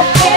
okay.